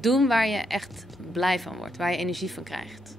doen waar je echt blij van wordt, waar je energie van krijgt.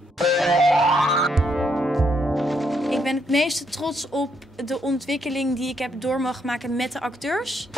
Ik ben het meeste trots op de ontwikkeling die ik heb door mogen maken met de acteurs.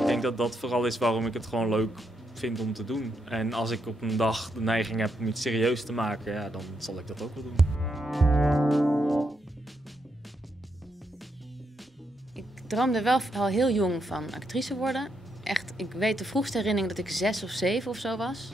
Ik denk dat dat vooral is waarom ik het gewoon leuk vind om te doen. En als ik op een dag de neiging heb om iets serieus te maken, ja, dan zal ik dat ook wel doen. Ik droomde wel al heel jong van actrice worden. Echt, ik weet de vroegste herinnering dat ik zes of zeven of zo was.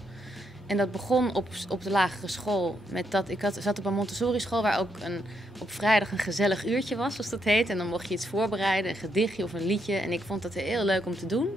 En dat begon op, op de lagere school met dat ik had, zat op een Montessori school waar ook een, op vrijdag een gezellig uurtje was, zoals dat heet. En dan mocht je iets voorbereiden, een gedichtje of een liedje. En ik vond dat heel leuk om te doen.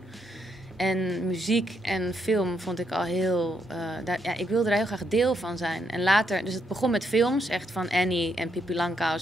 En muziek en film vond ik al heel. Uh, daar, ja, ik wilde daar heel graag deel van zijn. En later, dus het begon met films, echt van Annie en Pippi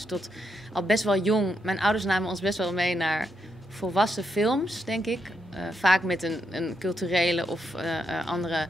tot al best wel jong. Mijn ouders namen ons best wel mee naar volwassen films, denk ik. Uh, vaak met een, een culturele of uh, andere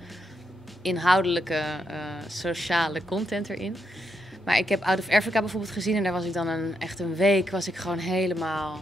inhoudelijke sociale content erin. Maar ik heb Out of Africa bijvoorbeeld gezien en daar was ik dan een, echt een week, was ik gewoon helemaal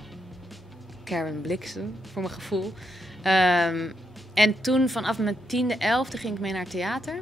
Karen Blixen voor mijn gevoel. Um, en toen vanaf mijn tiende, elfde ging ik mee naar theater.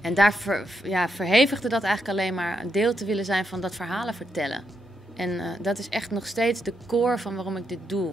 En daar ja, verhevigde dat eigenlijk alleen maar een deel te willen zijn van dat verhalen vertellen. En uh, dat is echt nog steeds de core van waarom ik dit doe.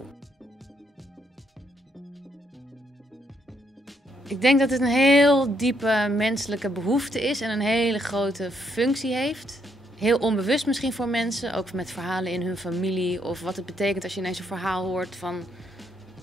Ik denk dat het een heel diepe menselijke behoefte is en een hele grote functie heeft. Heel onbewust misschien voor mensen, ook met verhalen in hun familie of wat het betekent als je ineens een verhaal hoort van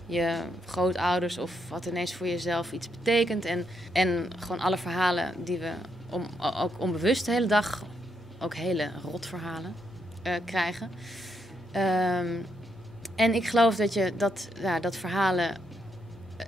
je grootouders of wat ineens voor jezelf iets betekent. En, en gewoon alle verhalen die we om, ook onbewust de hele dag, ook hele rotverhalen, uh, krijgen. Um, en ik geloof dat je dat, ja, dat verhalen.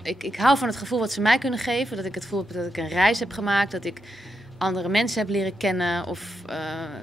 Ik, ik hou van het gevoel wat ze mij kunnen geven. Dat ik het gevoel heb dat ik een reis heb gemaakt. Dat ik andere mensen heb leren kennen. Of uh,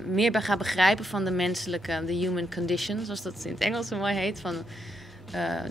meer ben gaan begrijpen van de menselijke, de human condition. Zoals dat in het Engels zo mooi heet. Van,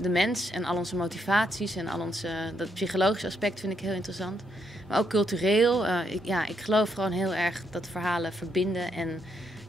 de mens en al onze motivaties en al onze, dat psychologische aspect vind ik heel interessant. Maar ook cultureel. Ik, ja, ik geloof gewoon heel erg dat verhalen verbinden en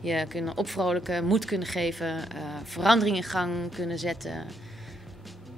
je kunnen opvrolijken, moed kunnen geven, uh, verandering in gang kunnen zetten.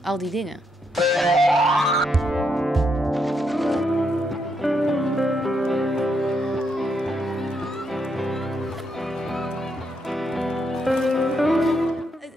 Al die dingen.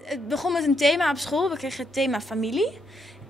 het begon met een thema op school. We kregen het thema familie.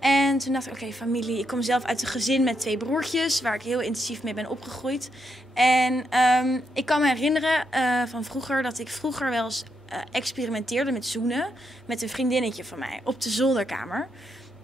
En toen dacht ik, oké, familie. Ik kom zelf uit een gezin met twee broertjes, waar ik heel intensief mee ben opgegroeid. En um, ik kan me herinneren uh, van vroeger dat ik vroeger wel eens uh, experimenteerde met zoenen met een vriendinnetje van mij op de zolderkamer.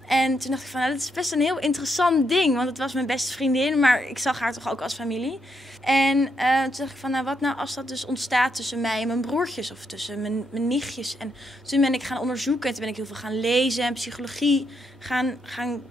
En toen dacht ik van, nou, dat is best een heel interessant ding. Want het was mijn beste vriendin, maar ik zag haar toch ook als familie. En uh, toen dacht ik van, nou, wat nou als dat dus ontstaat tussen mij en mijn broertjes of tussen mijn, mijn nichtjes. En toen ben ik gaan onderzoeken en toen ben ik heel veel gaan lezen en psychologie gaan, gaan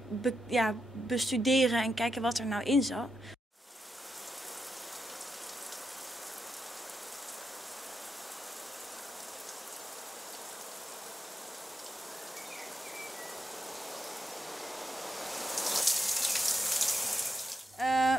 ja, bestuderen en kijken wat er nou in zat.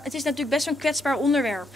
Het is natuurlijk best een kwetsbaar onderwerp.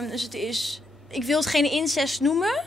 Um, dus het is, ik wil het geen incest noemen,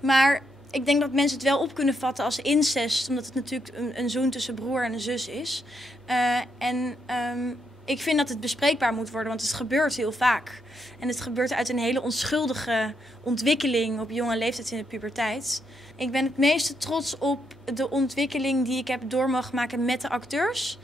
maar ik denk dat mensen het wel op kunnen vatten als incest, omdat het natuurlijk een, een zoon tussen broer en een zus is. Uh, en um, ik vind dat het bespreekbaar moet worden, want het gebeurt heel vaak. En het gebeurt uit een hele onschuldige ontwikkeling op jonge leeftijd in de puberteit. Ik ben het meeste trots op de ontwikkeling die ik heb door mogen maken met de acteurs.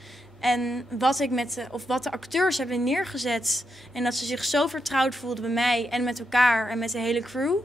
En wat, ik met de, of wat de acteurs hebben neergezet. En dat ze zich zo vertrouwd voelden bij mij en met elkaar en met de hele crew.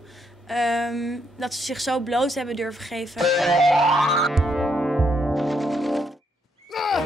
Um, dat ze zich zo bloot hebben durven geven. Ah,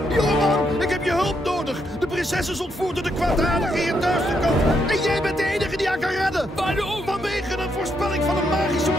jongeman, ik heb je hulp nodig. De prinses is ontvoerd door de kwaadaardige hier thuis gekomen. En jij bent de enige die haar kan redden. Waarom? Vanwege een voorspelling van een magische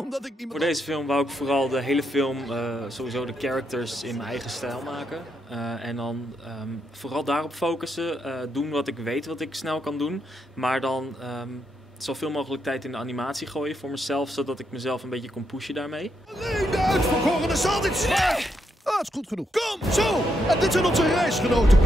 omdat ik niet Voor deze film wou ik vooral de hele film, uh, sowieso de characters in mijn eigen stijl maken. Uh, en dan um, vooral daarop focussen. Uh, doen wat ik weet wat ik snel kan doen. Maar dan um, zoveel mogelijk tijd in de animatie gooien voor mezelf. Zodat ik mezelf een beetje kon pushen daarmee. Alleen de uitverkorene zal dit slag! Ah, is goed genoeg. Kom, zo! En dit zijn onze reisgenoten.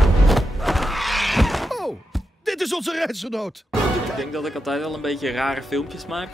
Oh, dit is onze reisgenoot. Ik denk dat ik altijd wel een beetje rare filmpjes maak.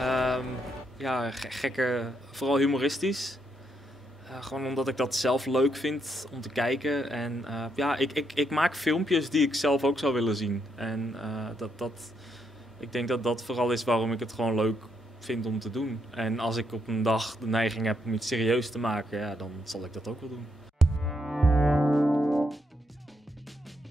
Um, ja, gekke, vooral humoristisch. Uh, gewoon omdat ik dat zelf leuk vind om te kijken. En uh, ja, ik, ik, ik maak filmpjes die ik zelf ook zou willen zien. En uh, dat, dat, ik denk dat dat vooral is waarom ik het gewoon leuk vind om te doen. En als ik op een dag de neiging heb om iets serieus te maken, ja, dan zal ik dat ook wel doen.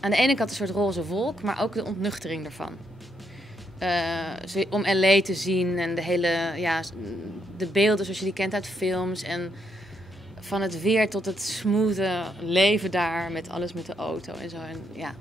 Aan de ene kant een soort roze wolk, maar ook de ontnuchtering ervan. Uh, om LA te zien en de hele, ja, de beelden zoals je die kent uit films. En van het weer tot het smoothe leven daar met alles met de auto en zo. En ja,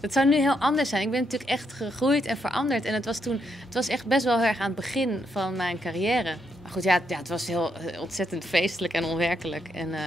het zou nu heel anders zijn. Ik ben natuurlijk echt gegroeid en veranderd. En het was toen, het was echt best wel heel erg aan het begin van mijn carrière. Maar goed, ja, ja het was heel eh, ontzettend feestelijk en onwerkelijk. En, uh,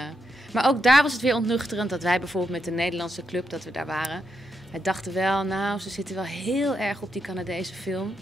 maar ook daar was het weer ontnuchterend dat wij bijvoorbeeld met de Nederlandse club, dat we daar waren. Wij dachten wel, nou, ze zitten wel heel erg op die Canadese film.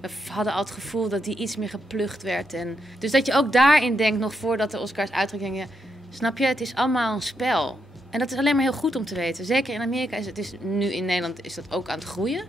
We hadden al het gevoel dat die iets meer geplucht werd. En dus dat je ook daarin denkt, nog voordat de Oscars uitgekomen snap je, het is allemaal een spel. En dat is alleen maar heel goed om te weten. Zeker in Amerika is het nu in Nederland is dat ook aan het groeien.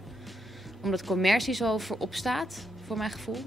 Omdat commercie zo voorop staat, voor mijn gevoel.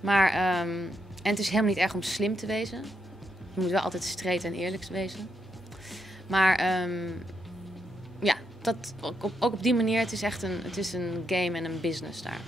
Maar, um, en het is helemaal niet erg om slim te wezen. Je moet wel altijd straight en eerlijk wezen. Maar um, ja, dat, ook, op, ook op die manier, het is echt een, het is een game en een business daar.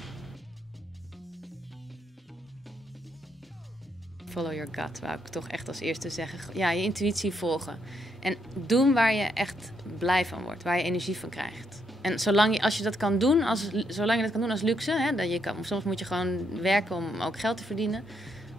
Follow your gut, wou ik toch echt als eerste zeggen. Ja, je intuïtie volgen. En doen waar je echt blij van wordt, waar je energie van krijgt. En zolang je, als je dat kan doen, als, zolang je dat kan doen als luxe, hè, dat je kan, soms moet je gewoon werken om ook geld te verdienen.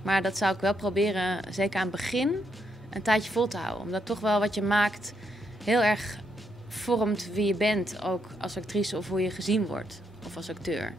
Maar dat zou ik wel proberen, zeker aan het begin, een tijdje vol te houden. Omdat toch wel wat je maakt heel erg vormt wie je bent, ook als actrice of hoe je gezien wordt, of als acteur.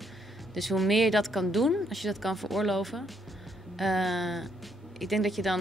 Dus hoe meer je dat kan doen, als je dat kan veroorloven, uh, ik denk dat je dan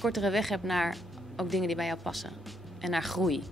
kortere weg hebt naar ook dingen die bij jou passen en naar groei.